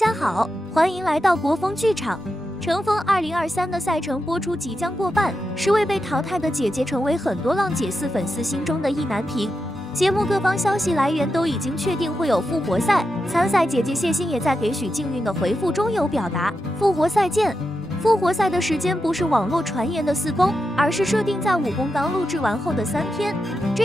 家好，欢迎来到国风剧场。乘风二零二三的赛程播出即将过半，十位被淘汰的姐姐成为很多浪姐四粉丝心中的意难平。节目各方消息来源都已经确定会有复活赛参赛，姐姐谢欣也在给许静韵的回复中有表达复活赛见。复活赛的时间不是网络传言的四公，而是设定在武功刚录制完后的三天。这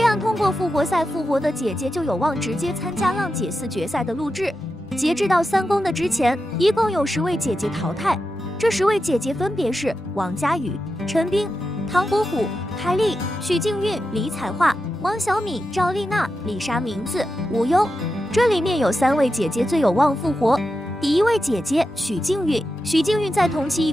样通过复活赛复活的姐姐就有望直接参加浪姐四决赛的录制。截至到三公的之前，一共有十位姐姐淘汰。这十位姐姐分别是王佳宇、陈冰、唐伯虎、凯丽、许静韵、李彩桦、王小敏、赵丽娜、李莎名字、无忧。这里面有三位姐姐最有望复活。第一位姐姐许静韵，许静韵在同期一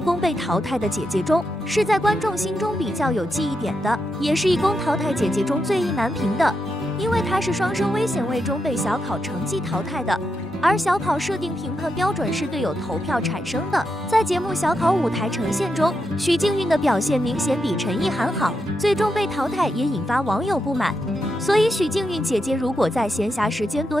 公被淘汰的姐姐中，是在观众心中比较有记忆点的，也是一公淘汰姐姐中最意难平的，因为她是双生危险位中被小考成绩淘汰的。而小考设定评判标准是队友投票产生的，在节目小考舞台呈现中，许静韵的表现明显比陈意涵好，最终被淘汰也引发网友不满。所以许静韵姐姐如果在闲暇时间多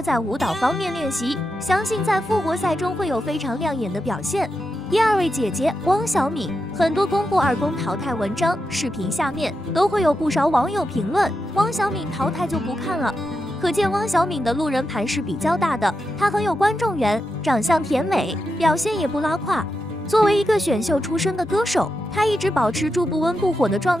在舞蹈方面练习，相信在复活赛中会有非常亮眼的表现。第二位姐姐汪小敏，很多公布二公淘汰文章、视频下面都会有不少网友评论，汪小敏淘汰就不看了。可见汪小敏的路人盘是比较大的，她很有观众缘，长相甜美，表现也不拉胯。作为一个选秀出身的歌手，她一直保持住不温不火的状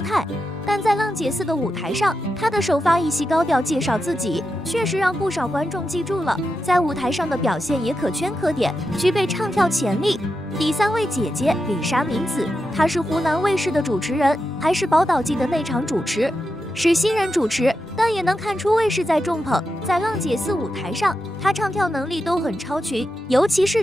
态。但在浪姐四的舞台上，她的首发一袭高调介绍自己，确实让不少观众记住了。在舞台上的表现也可圈可点，具备唱跳潜力。第三位姐姐李莎明子，她是湖南卫视的主持人，还是《宝岛记》的内场主持。是新人主持，但也能看出卫视在重捧。在浪姐四舞台上，她唱跳能力都很超群，尤其是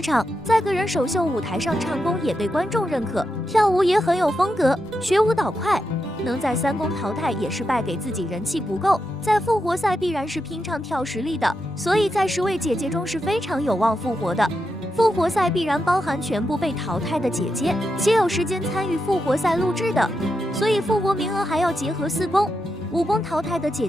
唱，在个人首秀舞台上唱功也被观众认可，跳舞也很有风格，学舞蹈快。能在三公淘汰也是败给自己人气不够，在复活赛必然是拼唱跳实力的，所以在十位姐姐中是非常有望复活的。复活赛必然包含全部被淘汰的姐姐，且有时间参与复活赛录制的，所以复活名额还要结合四公。五公淘汰的姐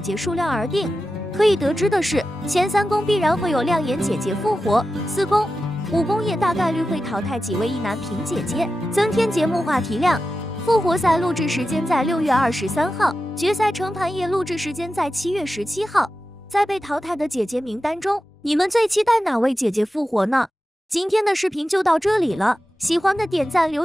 姐数量而定，可以得知的是，前三公必然会有亮眼姐姐复活，四公、五公也大概率会淘汰几位意难平姐姐，增添节目话题量。复活赛录制时间在六月二十三号，决赛成盘夜录制时间在七月十七号。在被淘汰的姐姐名单中，你们最期待哪位姐姐复活呢？今天的视频就到这里了，喜欢的点赞、留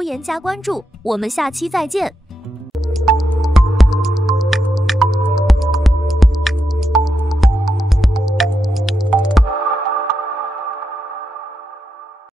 言、加关注，我们下期再见。